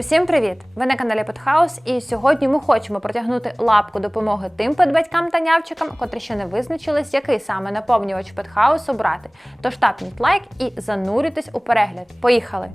Усім привіт! Ви на каналі Петхаус, і сьогодні ми хочемо протягнути лапку допомоги тим педбатькам та нявчикам, котрі ще не визначились, який саме наповнювач Петхаус обрати. Тож тапніть лайк і занурюйтесь у перегляд. Поїхали!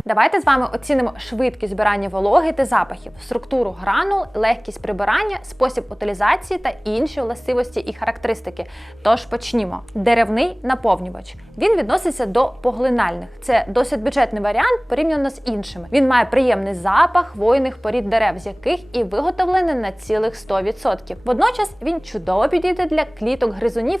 Давайте з вами оцінимо швидкість збирання вологи та запахів, структуру гранул, легкість прибирання, спосіб утилізації та інші властивості і характеристики. Тож почнімо. Деревний наповнювач. Він відноситься до поглинальних. Це досить бюджетний варіант порівняно з іншими. Він має приємний запах хвойних порід дерев, з яких і виготовлений на цілих 100%. Водночас він чудово підійде для кліток гризунів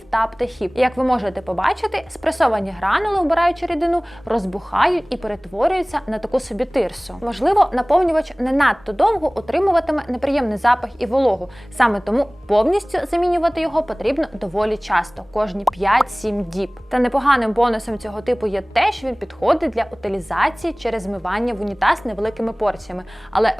та птахів. І як ви можете побачити, спресовані гранули, вбираючи рідину, розбухають і перетворюються на таку собі тирсу. Можливо, наповнювач не надто довго утримуватиме неприємний запах і вологу. Саме тому повністю замінювати його потрібно доволі часто, кожні 5-7 діб. Та непоганим бонусом цього типу є те, що він підходить для утилізації через змивання в унітаз невеликими порціями, але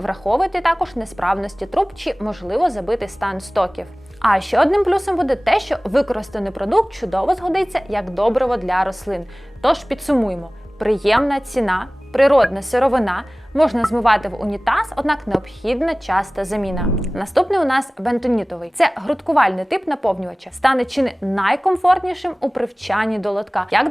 враховуйте також несправності труб чи можливо забитий стан стоків. А ще одним плюсом буде те, що використаний продукт чудово згодиться як добриво для рослин. Тож підсумуємо: приємна ціна, природна сировина. Можна змивати в унітаз, однак необхідна часта заміна. Наступний у нас бентонітовий. Це грудкувальний тип наповнювача. Стане чи не найкомфортнішим у привчанні до лотка як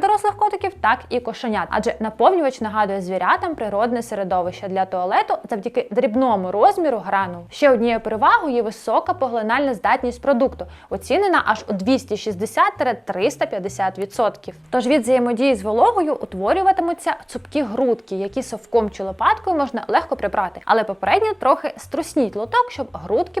дорослих котиків, так і кошенят. Адже наповнювач нагадує звірятам природне середовище для туалету завдяки дрібному розміру гранул. Ще однією перевагою є висока поглинальна здатність продукту, оцінена аж у 260-350%. Тож від взаємодії з вологою утворюватимуться цупкі грудки, які совком чи лопаткою можна легко прибрати, але попередньо трохи струсніть лоток, щоб грудки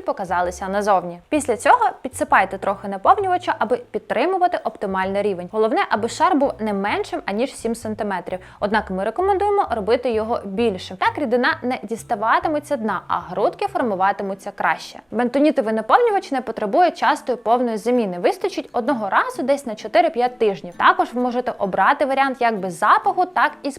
показалися назовні. Після цього підсипайте трохи наповнювача, аби підтримувати оптимальний рівень. Головне, аби шар був не меншим аніж 7 см. Однак ми рекомендуємо робити його більшим. Так рідина не діставатиметься дна, а грудки формуватимуться краще. Бентонітовий наповнювач не потребує частої повної заміни. Вистачить одного разу десь на 4-5 тижнів. Також ви можете обрати варіант як без запаху, так і з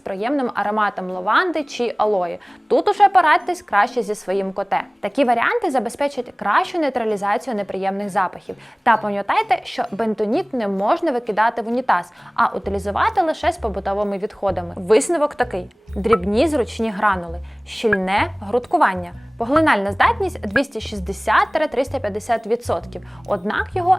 приємним ароматом лаванди чи алої. Тут уже порадьтесь краще зі своїм коте. Такі варіанти забезпечать кращу нейтралізацію неприємних запахів. Та пам'ятайте, що бентоніт не можна викидати в унітаз, а утилізувати лише з побутовими відходами. Висновок такий: дрібні зручні гранули, щільне грудкування. Поглинальна здатність 260-350%, однак його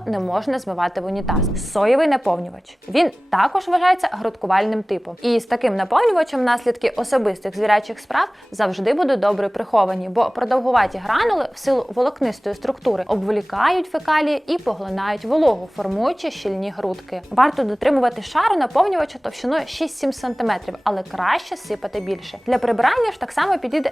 не можна змивати в унітаз. Соєвий наповнювач. Він також вважається грудкувальним типом. І з таким наповнювачем наслідки особистих звірячих справ завжди будуть добре приховані, бо продовгуваті гранули в силу волокнистої структури обволікають фекалії і поглинають вологу, формуючи щільні грудки. Варто дотримувати шару наповнювача товщиною 6-7 см, але краще сипати більше. Для прибирання ж так само підійде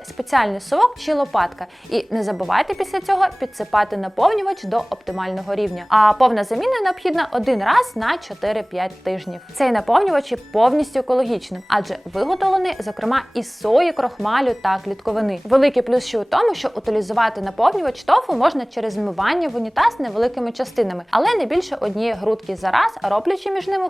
спеціальний совок чи лопатка. І не забувайте після цього підсипати наповнювач до оптимального рівня. А повна заміна необхідна один раз на 4-5 тижнів. Цей наповнювач є повністю екологічним, адже виготовлений, зокрема, із сої, крохмалю та клітковини. Великий плюс ще у тому, що утилізувати наповнювач тофу можна через змивання в унітаз невеликими частинами, але не більше однієї грудки за раз, роблячи між ними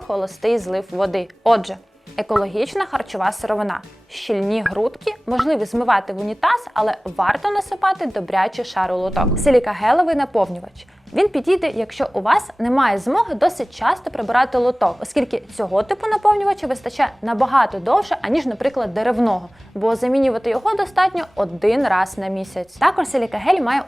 холостий злив води. Отже. Екологічна харчова сировина. Щільні грудки можливі змивати в унітаз, але варто насипати добрячий шар у лоток. Силікагелевий наповнювач. Він підійде, якщо у вас немає змоги досить часто прибирати лоток, оскільки цього типу наповнювача вистачає набагато довше, аніж, наприклад, деревного, бо замінювати його достатньо один раз на місяць. Також силікагель має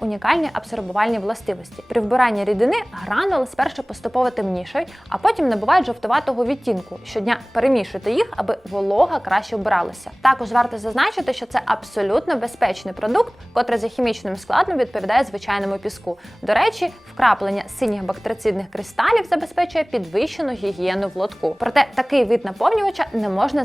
унікальні абсорбувальні властивості. При вбиранні рідини гранули спершу поступово темнішають, а потім набувають жовтуватого відтінку. Щодня перемішуйте їх, аби волога краще вбиралася. Також варто зазначити, що це абсолютно безпечний продукт, котрий за хімічним складом відповідає звичайному піску. До речі, вкраплення синіх бактерицидних кристалів забезпечує підвищену гігієну в лотку. Проте такий вид наповнювача не можна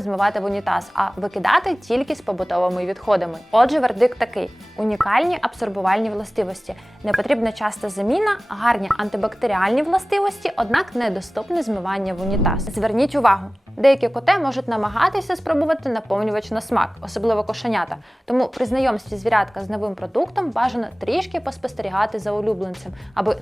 змивати в унітаз, а викидати тільки з побутовими відходами. Отже, вердикт такий: унікальні абсорбувальні властивості, непотрібна часта заміна, гарні антибактеріальні властивості, однак недоступне змивання в унітаз. Зверніть увагу. Деякі коти можуть намагатися спробувати наповнювач на смак, особливо кошенята. Тому при знайомстві звірятка з новим продуктом бажано трішки поспостерігати за улюбленцем, аби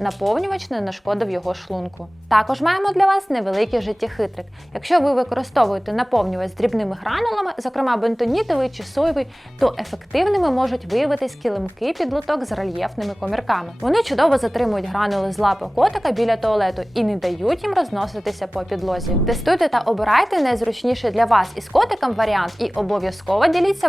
наповнювач не нашкодив його шлунку. Також маємо для вас невеликий життєхитрик. Якщо ви використовуєте наповнювач з дрібними гранулами, зокрема бентонітовий чи соєвий, то ефективними можуть виявитись килимки під лоток з рельєфними комірками. Вони чудово затримують гранули з лапи котика біля туалету і не дають їм розноситися по підлозі. Тестуйте та обирайте Обирайте найзручніший для вас із котиком варіант і обов'язково діліться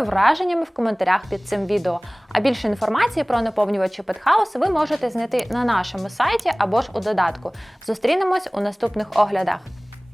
враженнями в коментарях під цим відео. А більше інформації про наповнювачі Петхаус ви можете знайти на нашому сайті або ж у додатку. Зустрінемось у наступних оглядах.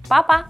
Па-па!